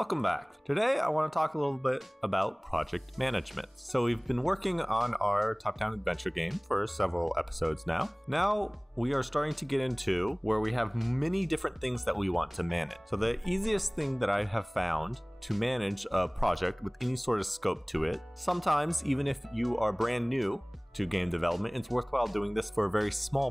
Welcome back. Today I want to talk a little bit about project management. So we've been working on our top-down adventure game for several episodes now. Now we are starting to get into where we have many different things that we want to manage. So the easiest thing that I have found to manage a project with any sort of scope to it, sometimes even if you are brand new, to game development, it's worthwhile doing this for a very small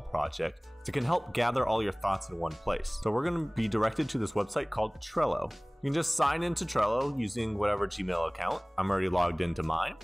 project. It can help gather all your thoughts in one place. So we're going to be directed to this website called Trello. You can just sign into Trello using whatever Gmail account. I'm already logged into mine.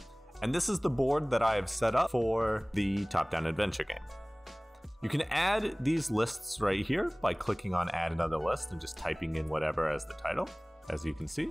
And this is the board that I have set up for the top-down adventure game. You can add these lists right here by clicking on add another list and just typing in whatever as the title, as you can see.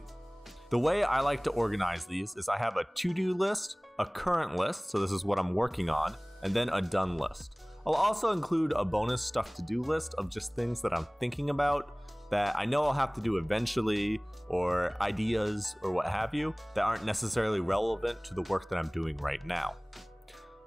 The way I like to organize these is I have a to-do list, a current list, so this is what I'm working on, and then a done list. I'll also include a bonus stuff to do list of just things that I'm thinking about that I know I'll have to do eventually, or ideas or what have you, that aren't necessarily relevant to the work that I'm doing right now.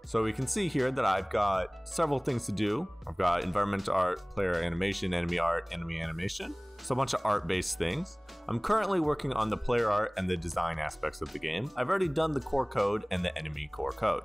So we can see here that I've got several things to do. I've got environment art, player animation, enemy art, enemy animation. So a bunch of art-based things. I'm currently working on the player art and the design aspects of the game. I've already done the core code and the enemy core code.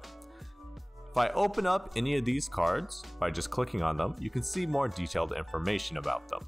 If I open up any of these cards by just clicking on them, you can see more detailed information about them.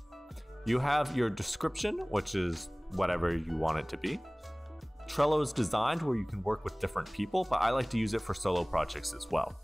You have your description, which is whatever you want it to be. Trello is designed where you can work with different people, but I like to use it for solo projects as well.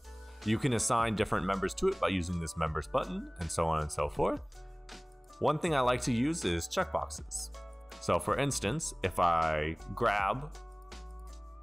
You can assign different members to it by using this members button and so on and so forth. One thing I like to use is checkboxes. So for instance, if I grab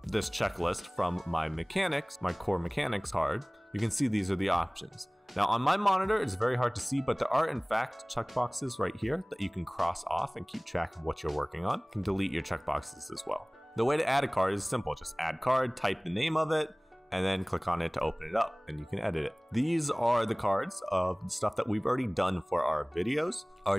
this checklist from my mechanics, my core mechanics card, you can see these are the options. Now on my monitor, it's very hard to see, but there are in fact checkboxes right here that you can cross off and keep track of what you're working on. You can delete your checkboxes as well. The way to add a card is simple, just add card, type the name of it, and then click on it to open it up and you can edit it. These are the cards of stuff that we've already done for our videos, our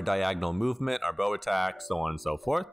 diagonal movement, our bow attack, so on and so forth.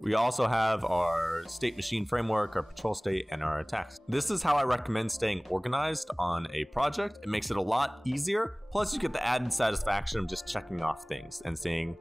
We also have our state machine framework, our patrol state, and our attacks. This is how I recommend staying organized on a project. It makes it a lot easier. Plus you get the added satisfaction of just checking off things and seeing,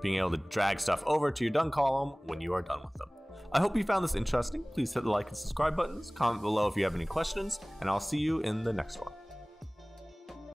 being able to drag stuff over to your done column when you are done with them. I hope you found this interesting. Please hit the like and subscribe buttons, comment below if you have any questions, and I'll see you in the next one.